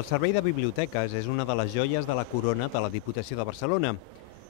El Servei de Biblioteques és una de les joies de la corona de la Diputació de Barcelona.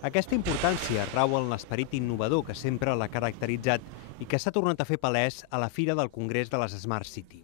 Aquesta importància rau en l'esperit innovador que sempre l'ha caracteritzat i que s'ha tornat a fer palès a la Fira del Congrés de les Smart City.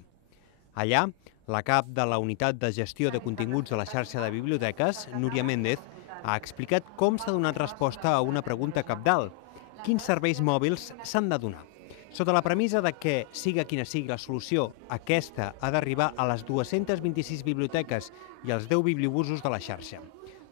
Allà, la cap de la Unitat de Gestió de Continguts de la xarxa de biblioteques, Núria Méndez, ha explicat com s'ha donat resposta a una pregunta capdalt. Quins serveis mòbils s'han de donar? Sota la premissa de que, siga quina sigui la solució, aquesta ha d'arribar a les 226 biblioteques i als 10 bibliobusos de la xarxa.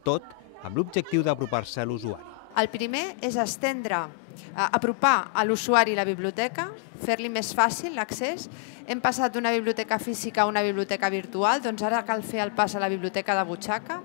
Tot amb l'objectiu d'apropar-se a l'usuari. El primer és estendre, eh, apropar a l'usuari la biblioteca, fer-li més fàcil l'accés. Hem passat d'una biblioteca física a una biblioteca virtual, doncs ara cal fer el pas a la biblioteca de butxaca.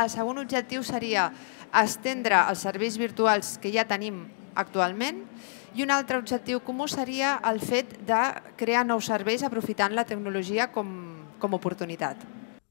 El segon objectiu seria estendre els serveis virtuals que ja tenim actualment i un altre objectiu comú seria el fet de crear nous serveis aprofitant la tecnologia com, com oportunitat.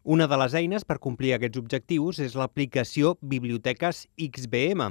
Una de les eines per complir aquests objectius és l'aplicació Biblioteques XBM.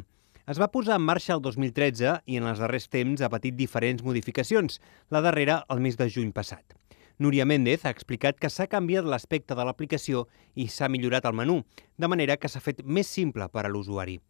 Es va posar en marxa el 2013 i en els darrers temps ha patit diferents modificacions, la darrera el mes de juny passat. Núria Méndez ha explicat que s'ha canviat l'aspecte de l'aplicació i s'ha millorat el menú, de manera que s'ha fet més simple per a l'usuari.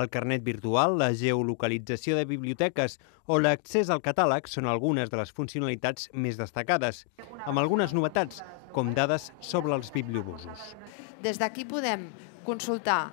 El carnet virtual, la geolocalització de biblioteques o l'accés al catàleg són algunes de les funcionalitats més destacades, amb algunes novetats, com dades sobre els bibliobusos. Des d'aquí podem consultar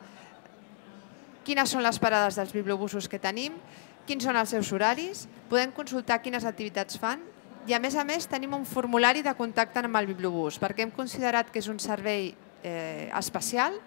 quines són les parades dels bibliobusos que tenim, quins són els seus horaris, podem consultar quines activitats fan i, a més a més, tenim un formulari de contacte amb el bibliobús perquè hem considerat que és un servei eh, especial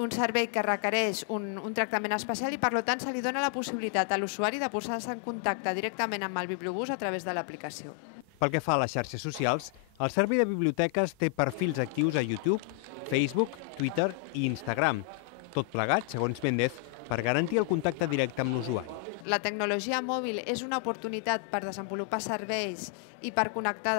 un servei que requereix un, un tractament especial i per tant se li dona la possibilitat a l'usuari de posar-se en contacte directament amb el bibliobús a través de l'aplicació. Pel que fa a les xarxes socials, el Servei de Biblioteques té perfils actius a YouTube, Facebook, Twitter i Instagram. Tot plegat, segons Méndez, per garantir el contacte directe amb l'usuari. La tecnologia mòbil és una oportunitat per desenvolupar serveis i per connectar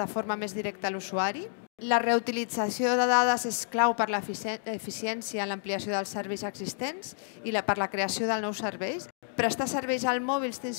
de forma més directa a l'usuari. La reutilització de dades és clau per l'eficiència en l'ampliació dels serveis existents i la, per la creació de nous serveis. Prestar serveis al mòbil té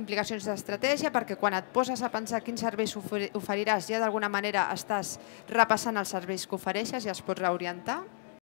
implicacions d'estratègia perquè quan et poses a pensar quins serveis oferiràs ja d'alguna manera estàs repassant els serveis que ofereixes i els pots reorientar.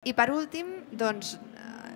I per últim, doncs,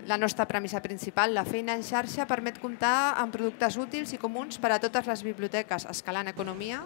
la nostra premissa principal, la feina en xarxa, permet comptar amb productes útils i comuns per a totes les biblioteques, escalant economia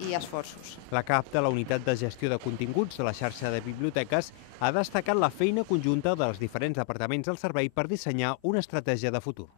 i esforços. La cap de la Unitat de Gestió de Continguts de la xarxa de biblioteques ha destacat la feina conjunta dels diferents departaments del servei per dissenyar una estratègia de futur.